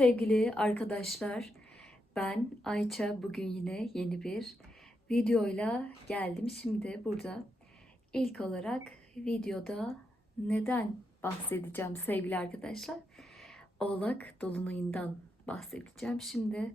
sevgili arkadaşlar. Ben Ayça. Bugün yine yeni bir videoyla geldim. Şimdi burada ilk olarak videoda neden bahsedeceğim sevgili arkadaşlar? Oğlak Dolunay'ından bahsedeceğim. Şimdi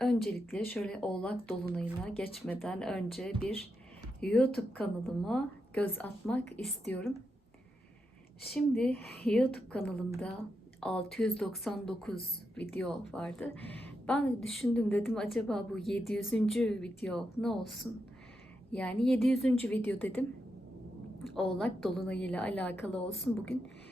öncelikle şöyle Oğlak Dolunay'ına geçmeden önce bir YouTube kanalıma göz atmak istiyorum. Şimdi YouTube kanalımda 699 video vardı. Ben düşündüm dedim acaba bu 700. video ne olsun? Yani 700. video dedim. Oğlak Dolunay ile alakalı olsun bugün.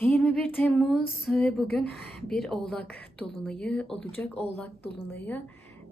21 Temmuz ve bugün bir Oğlak Dolunayı olacak. Oğlak Dolunayı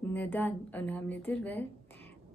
neden önemlidir ve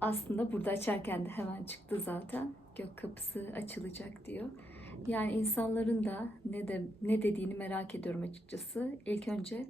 aslında burada açarken de hemen çıktı zaten. Gök kapısı açılacak diyor. Yani insanların da ne de ne dediğini merak ediyorum açıkçası. İlk önce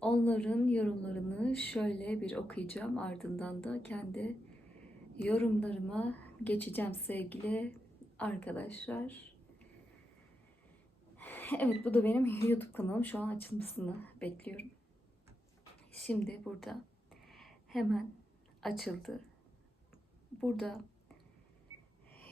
onların yorumlarını şöyle bir okuyacağım. Ardından da kendi yorumlarıma geçeceğim sevgili arkadaşlar. Evet bu da benim YouTube kanalım. Şu an açılmasını bekliyorum. Şimdi burada hemen açıldı. Burada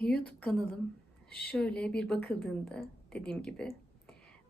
YouTube kanalım şöyle bir bakıldığında dediğim gibi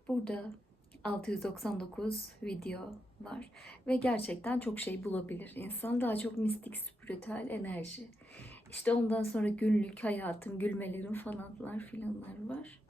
burada 699 video var ve gerçekten çok şey bulabilir insan. Daha çok mistik, spiritüel enerji. İşte ondan sonra günlük hayatım, gülmelerim falanlar filanlar var.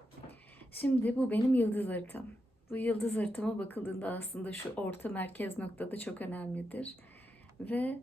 Şimdi bu benim yıldız haritam. Bu yıldız haritama bakıldığında aslında şu orta merkez noktada çok önemlidir. Ve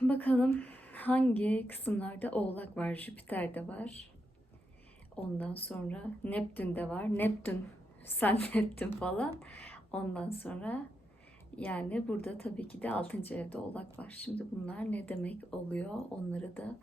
bakalım hangi kısımlarda oğlak var, Jüpiter de var. Ondan sonra Neptün de var. Neptün, sen Neptün falan. Ondan sonra yani burada tabii ki de 6. evde oğlak var. Şimdi bunlar ne demek oluyor? Onları da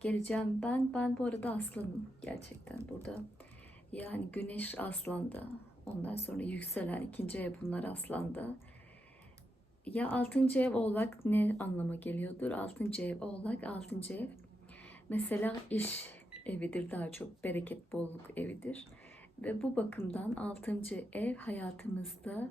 geleceğim. Ben ben bu arada aslanım gerçekten burada. Yani güneş aslanda. Ondan sonra yükselen ikinci ev bunlar aslanda. Ya 6. ev oğlak ne anlama geliyordur? 6. ev oğlak, 6. ev. Mesela iş evidir daha çok bereket bolluk evidir. Ve bu bakımdan 6. ev hayatımızda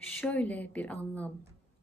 şöyle bir anlam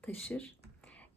taşır.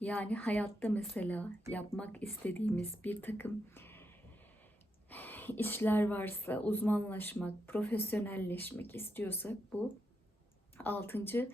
Yani hayatta mesela yapmak istediğimiz bir takım işler varsa, uzmanlaşmak, profesyonelleşmek istiyorsak bu 6.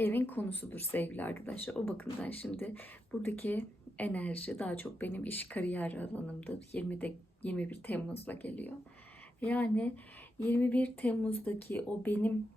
evin konusudur sevgili arkadaşlar. O bakımdan şimdi buradaki enerji daha çok benim iş kariyer alanımdır. 20'de 21 Temmuz'la geliyor. Yani 21 Temmuz'daki o benim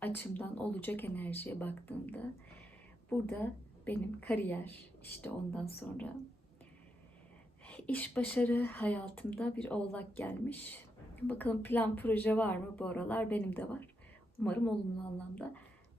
açımdan olacak enerjiye baktığımda burada benim kariyer işte ondan sonra iş başarı hayatımda bir oğlak gelmiş. Bakalım plan proje var mı bu aralar? Benim de var. Umarım olumlu anlamda.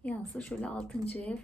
Yansır şöyle 6. ev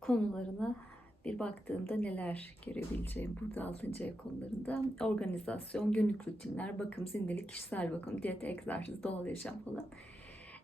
konularına bir baktığımda neler görebileceğim burada 6. ev konularında. Organizasyon, günlük rutinler, bakım, zindelik, kişisel bakım, diyet, egzersiz, doğal yaşam falan.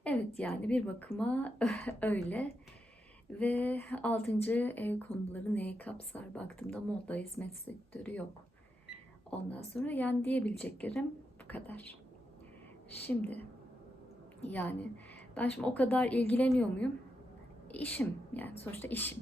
Evet yani bir bakıma öyle. Ve 6. ev konuları neyi kapsar? Baktığımda moda, hizmet sektörü yok. Ondan sonra yani diyebileceklerim bu kadar. Şimdi yani ben şimdi o kadar ilgileniyor muyum? İşim yani sonuçta işim.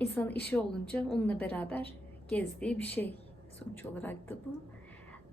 İnsanın işi olunca onunla beraber gezdiği bir şey sonuç olarak da bu.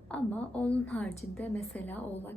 Ama onun haricinde mesela oğlak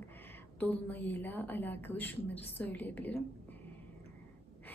dolunayıyla alakalı şunları söyleyebilirim.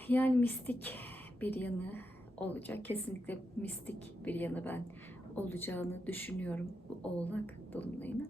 Yani mistik bir yanı olacak. Kesinlikle mistik bir yanı ben olacağını düşünüyorum bu oğlak dolunayının.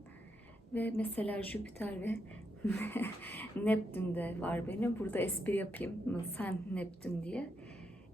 Ve mesela Jüpiter ve Neptün de var benim. Burada espri yapayım mı sen Neptün diye.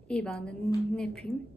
İyi ben de ne yapayım?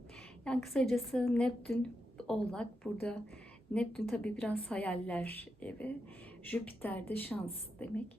Yani kısacası Neptün oğlak. Burada Neptün tabi biraz hayaller evi. Jüpiter de şans demek.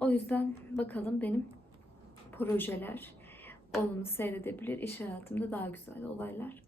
O yüzden bakalım benim projeler olumlu seyredebilir. İş hayatımda daha güzel olaylar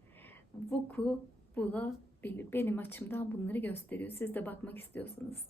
vuku bulabilir. Benim açımdan bunları gösteriyor. Siz de bakmak istiyorsanız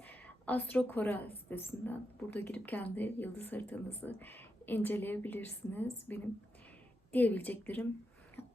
Astro Kora sitesinden burada girip kendi yıldız haritanızı inceleyebilirsiniz. Benim diyebileceklerim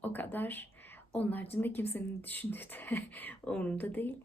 o kadar. Onun haricinde kimsenin düşündüğü de umurumda değil.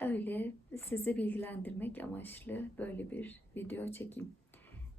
Öyle sizi bilgilendirmek amaçlı böyle bir video çekeyim.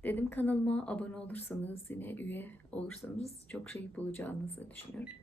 Dedim kanalıma abone olursanız yine üye olursanız çok şey bulacağınızı düşünüyorum.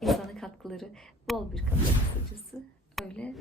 İnsana katkıları bol bir katkı kısacası. Öyle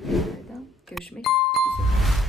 görüşmek üzere.